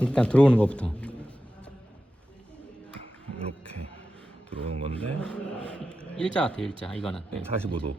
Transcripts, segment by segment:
일단 들어오는 것부터. 이렇게 들어오는 건데 일자 같아 일자 이거는. 네. 45도.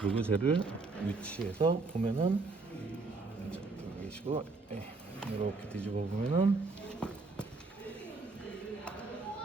그리고 쟤를 위치해서 보면은 계시고 네, 이렇게 뒤집어 보면은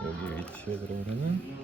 여기 위치에 들어오면은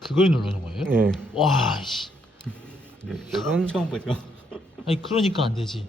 그걸 누르는 거예요? 네, 와, 씨. 이건 처음 보죠. 아니 그러니까 안 되지.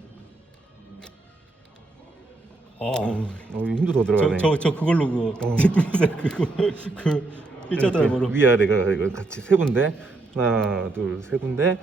어, 여기 힘도 더 들어가네. 저저 그걸로 그 어. 뒷구멍살 그거 그 일자 이렇게 드라이버로 위아래가 이거 같이 세 군데 하나 둘 세 군데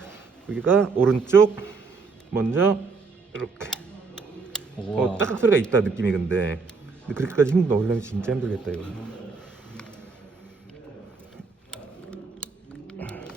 여기가 오른쪽 먼저 이렇게 어, 딱딱 소리가 있다 느낌이 근데 근데 그렇게까지 힘 넣으려면 진짜 힘들겠다 이거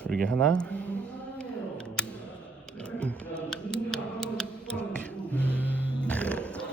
여기 하나. 이렇게.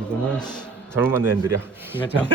이거는 씨, 잘못 만든 애들이야. 이거 참